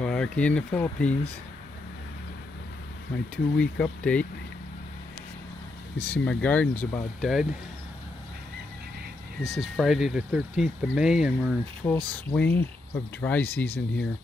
Clarkey in the Philippines. My two week update. You see my garden's about dead. This is Friday the 13th of May and we're in full swing of dry season here.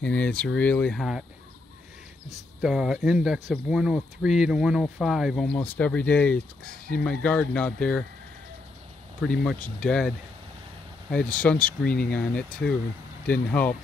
And it's really hot. It's the index of 103 to 105 almost every day. See my garden out there pretty much dead. I had sunscreening on it too. It didn't help.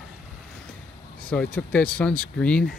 So I took that sunscreen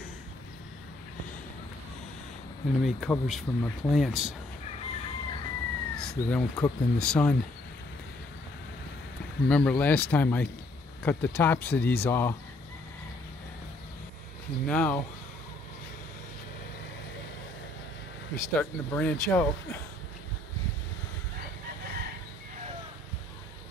and I made covers for my plants so they don't cook in the sun. Remember last time I cut the tops of these off and now they're starting to branch out.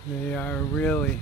They are really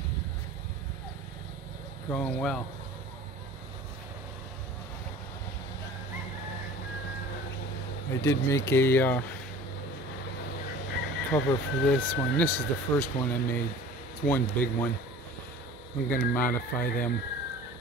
growing well. I did make a uh, cover for this one. This is the first one I made. It's one big one. I'm going to modify them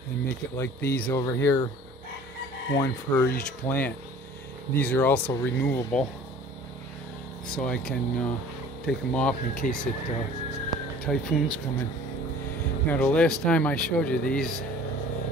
and make it like these over here. One for each plant. These are also removable so I can uh, take them off in case it uh, typhoons coming. Now the last time I showed you these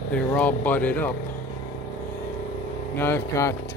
they were all butted up. Now I've got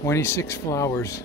26 flowers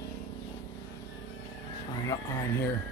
on, on here,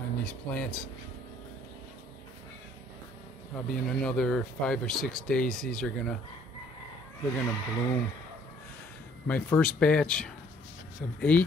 on these plants. Probably in another five or six days, these are gonna, they're gonna bloom. My first batch of eight.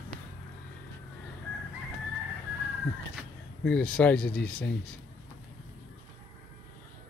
Look at the size of these things.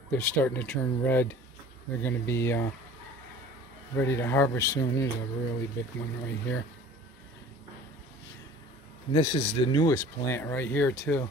They're starting to turn red. They're gonna be uh, ready to harvest soon. Here's a really big one right here. And this is the newest plant right here too.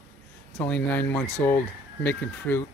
It's only nine months old, making fruit.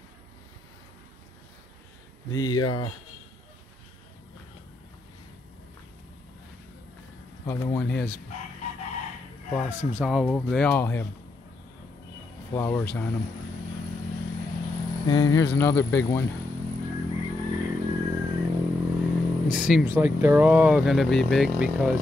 The uh, other one has blossoms all over. They all have flowers on them. And here's another big one. It seems like they're all going to be big because,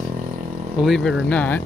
believe it or not,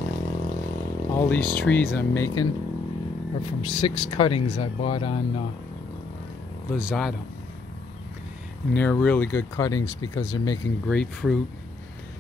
all these trees I'm making are from six cuttings I bought on uh, Lazada. And they're really good cuttings because they're making great fruit.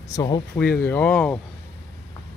So hopefully they all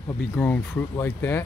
will be growing fruit like that.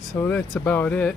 So that's about it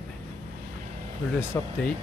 for this update.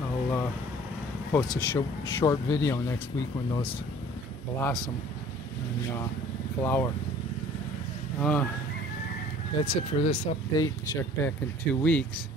I'll uh, post a sh short video next week when those blossom and uh, flower. Uh, that's it for this update. Check back in two weeks.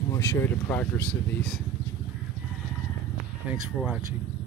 And we'll show you the progress of these. Thanks for watching.